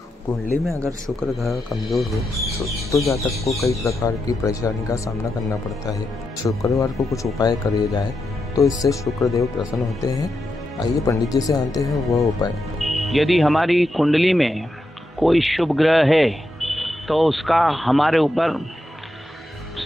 कुंडली में अगर शुक्र ग्रह कमज़ोर हो तो जातक को कई प्रकार की परेशानी का सामना करना पड़ता है। शुक्रवार को कुछ उपाय करे जाए तो इससे शुक्रदेव प्रसन्न होते हैं। आइए पंडित जी से आते हैं वह उपाय। यदि हमारी कुंडली में कोई शुभ ग्रह है तो उसका हमारे ऊपर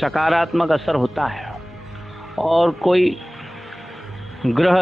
सकारात्मक असर होता है। और कोई ग्रह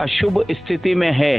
अशुभ स्थिति में है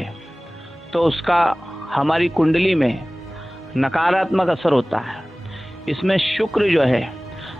तो उसका हमारी कुंडली में नकारात्मक असर होता है। इसमें शुक्र जो है,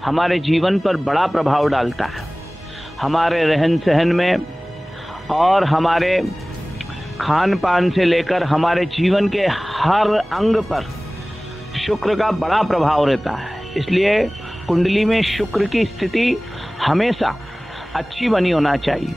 हमारे जीवन पर बड़ा प्रभाव डालता है। हमारे रहन सहन में और हमारे खान पान से लेकर हमारे जीवन के हर अंग पर शुक्र का बड़ा प्रभाव रहता है। इसलिए कुंडली में शुक्र की स्थिति हमेशा अच्छी बनी होना चाहिए।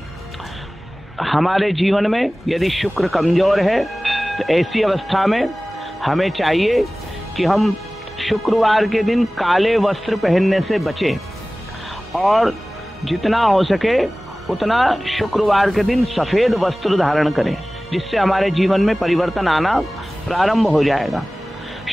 हमारे जीवन में यदि शुक्र कमज़ोर है तो ऐसी अवस्था में हमें चाहिए कि हम शुक्रवार के दिन काले वस्त्र पहनने से बचें और जितना हो सके उतना शुक्रवार के दिन सफ़ेद वस्त्र धारण करें, जिससे हमारे जीवन में परिवर्तन आना प्रारंभ हो जाएगा।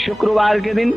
शुक्रवार के दिन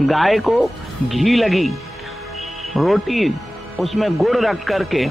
गाय को घी लगी, रोटी उसमें गुड़ रख करके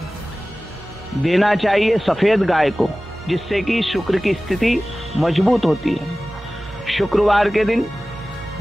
देना चाहिए सफ़ेद गाय को। जिससे कि शुक्र की स्थिति मज़बूत होती है। शुक्रवार के दिन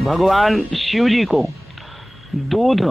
भगवान शिव जी को दूध,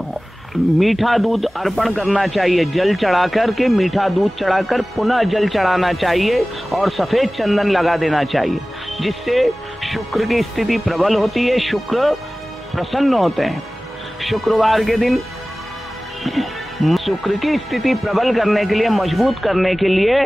मीठा दूध अर्पण करना चाहिए। जल चढ़ाकर के मीठा दूध चढ़ाकर पुनः जल चढ़ाना चाहिए और सफ़ेद चंदन लगा देना चाहिए, जिससे शुक्र की स्थिति प्रबल होती है, शुक्र प्रसन्न होते हैं। शुक्रवार के दिन शुक्र की स्थिति प्रबल करने के लिए, मज़बूत करने के लिए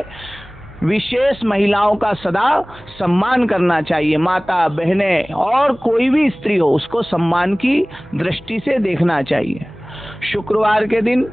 विशेष महिलाओं का सदा सम्मान करना चाहिए। माता, बहने और कोई भी स्त्री हो, उसको सम्मान की दृष्टि से देखना चाहिए। शुक्रवार के दिन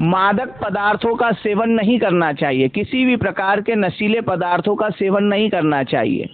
मादक पदार्थों का सेवन नहीं करना चाहिए। किसी भी प्रकार के नशीले पदार्थों का सेवन नहीं करना चाहिए।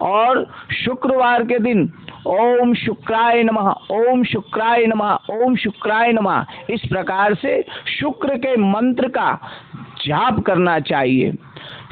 और शुक्रवार के दिन ओम शुक्राय नमः, ओम शुक्राय नमः, ओम शुक्राय नमः, इस प्रकार से शुक्र के मंत्र का जाप करना चाहिए।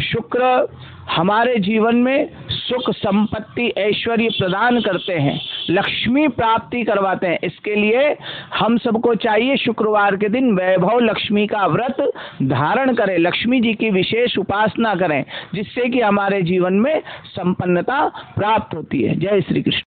शुक्र हमारे जीवन में सुख संपत्ति ऐश्वर्य प्रदान करते हैं, लक्ष्मी प्राप्ति करवाते हैं। इसके लिए हम सबको चाहिए शुक्रवार के दिन वैभव लक्ष्मी का व्रत धारण करें, लक्ष्मी जी की विशेष उपासना करें, जिससे कि हमारे जीवन में संपन्नता प्राप्त होती है। जय श्री कृष्ण।